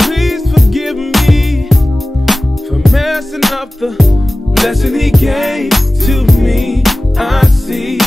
Please forgive me for messing up the lesson he gave to me. I see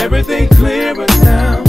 everything clearer now.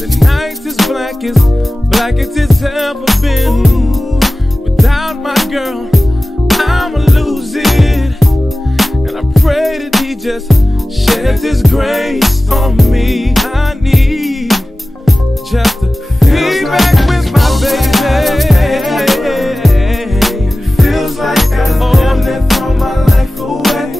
The night is black as black as it's ever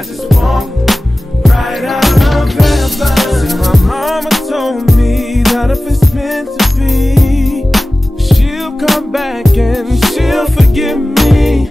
I just won't ride out of heaven. See, my mama told me that if it's meant to be, she'll come back and she'll forgive me.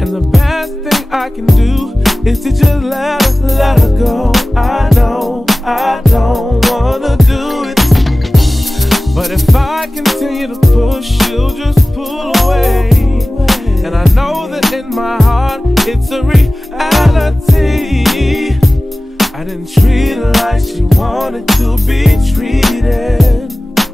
And the best thing I can do is to just let her, let her go. I know I don't wanna do it, but if I continue to push, she'll just pull.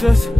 Just.